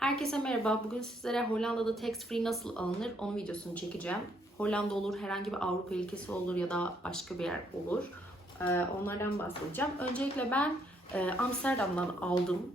Herkese merhaba. Bugün sizlere Hollanda'da tax free nasıl alınır onun videosunu çekeceğim. Hollanda olur, herhangi bir Avrupa ülkesi olur ya da başka bir yer olur. Ee, onlardan bahsedeceğim. Öncelikle ben e, Amsterdam'dan aldım.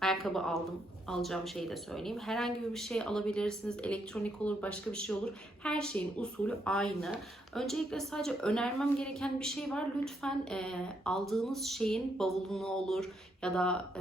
Ayakkabı aldım. Alacağım şeyi de söyleyeyim. Herhangi bir şey alabilirsiniz. Elektronik olur, başka bir şey olur. Her şeyin usulü aynı. Öncelikle sadece önermem gereken bir şey var. Lütfen e, aldığınız şeyin bavulunu olur ya da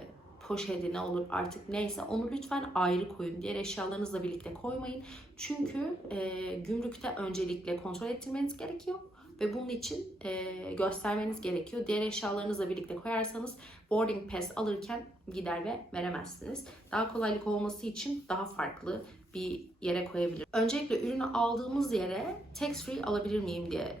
e, poşetine olur artık neyse onu lütfen ayrı koyun. Diğer eşyalarınızla birlikte koymayın. Çünkü e, gümrükte öncelikle kontrol ettirmeniz gerekiyor ve bunun için e, göstermeniz gerekiyor. Diğer eşyalarınızla birlikte koyarsanız boarding pass alırken gider ve veremezsiniz. Daha kolaylık olması için daha farklı bir yere koyabilir. Öncelikle ürünü aldığımız yere tax free alabilir miyim diye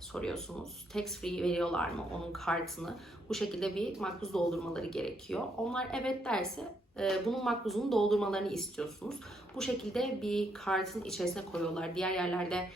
soruyorsunuz. Tax free veriyorlar mı onun kartını? Bu şekilde bir makbuz doldurmaları gerekiyor. Onlar evet derse e, bunun makbuzunu doldurmalarını istiyorsunuz. Bu şekilde bir kartın içerisine koyuyorlar. Diğer yerlerde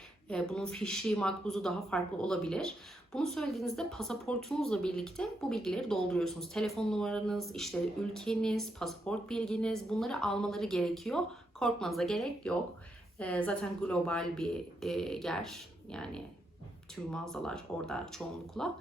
bunun fişi, makbuzu daha farklı olabilir. Bunu söylediğinizde pasaportunuzla birlikte bu bilgileri dolduruyorsunuz. Telefon numaranız, işte ülkeniz, pasaport bilginiz bunları almaları gerekiyor. Korkmanıza gerek yok. E, zaten global bir e, yer. Yani tüm mağazalar orada çoğunlukla.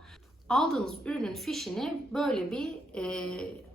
Aldığınız ürünün fişini böyle bir e,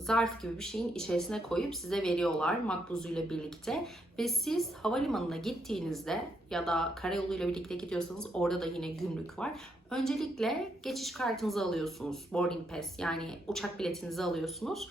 zarf gibi bir şeyin içerisine koyup size veriyorlar makbuzuyla birlikte. Ve siz havalimanına gittiğinizde ya da karayoluyla birlikte gidiyorsanız orada da yine gümrük var. Öncelikle geçiş kartınızı alıyorsunuz. Boarding pass yani uçak biletinizi alıyorsunuz.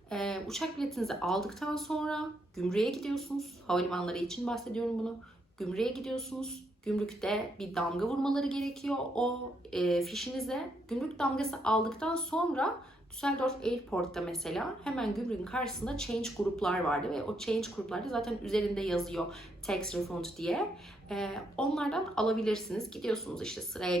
Ee, uçak biletinizi aldıktan sonra gümrüğe gidiyorsunuz. Havalimanları için bahsediyorum bunu. Gümrüğe gidiyorsunuz. Gümrükte bir damga vurmaları gerekiyor o e, fişinize. Gümrük damgası aldıktan sonra Düsseldorf Airport'ta mesela hemen gümrüğün karşısında change gruplar vardı ve o change gruplarda zaten üzerinde yazıyor tax refund diye. Ee, onlardan alabilirsiniz. Gidiyorsunuz işte sıraya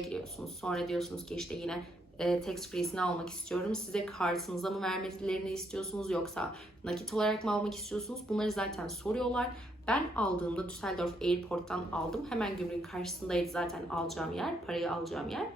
giriyorsunuz. Sonra diyorsunuz ki işte yine e, tax free'sini almak istiyorum. Size kartınıza mı vermelerini istiyorsunuz yoksa nakit olarak mı almak istiyorsunuz? Bunları zaten soruyorlar. Ben aldığımda Düsseldorf Airport'tan aldım. Hemen gümrüğün karşısındaydı zaten alacağım yer, parayı alacağım yer.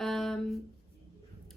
Ee,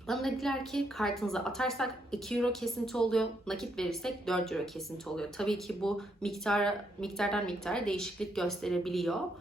bana dediler ki kartınıza atarsak 2 euro kesinti oluyor. Nakit verirsek 4 euro kesinti oluyor. Tabii ki bu miktara, miktardan miktara değişiklik gösterebiliyor.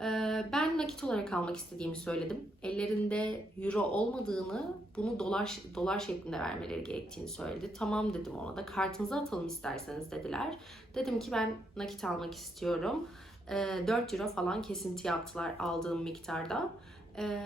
Ee, ben nakit olarak almak istediğimi söyledim. Ellerinde euro olmadığını, bunu dolar dolar şeklinde vermeleri gerektiğini söyledi. Tamam dedim ona da. Kartınıza atalım isterseniz dediler. Dedim ki ben nakit almak istiyorum. Ee, 4 euro falan kesinti yaptılar aldığım miktarda. Ee,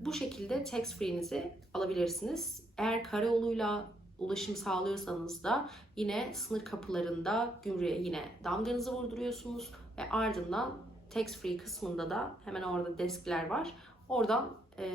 bu şekilde tax free'nizi alabilirsiniz. Eğer karayoluyla ulaşım sağlıyorsanız da yine sınır kapılarında gümrüğe yine damganızı vurduruyorsunuz ve ardından tax free kısmında da hemen orada deskler var. Oradan e,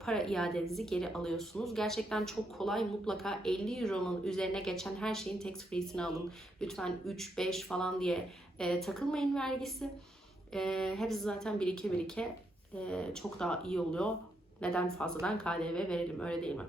para iadenizi geri alıyorsunuz. Gerçekten çok kolay. Mutlaka 50 euronun üzerine geçen her şeyin tax free'sini alın. Lütfen 3, 5 falan diye e, takılmayın vergisi. E, hepsi zaten birike birike e, çok daha iyi oluyor. Neden fazladan KDV verelim öyle değil mi?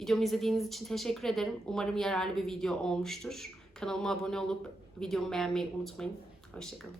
Videomu izlediğiniz için teşekkür ederim. Umarım yararlı bir video olmuştur. Kanalıma abone olup videomu beğenmeyi unutmayın. Hoşçakalın.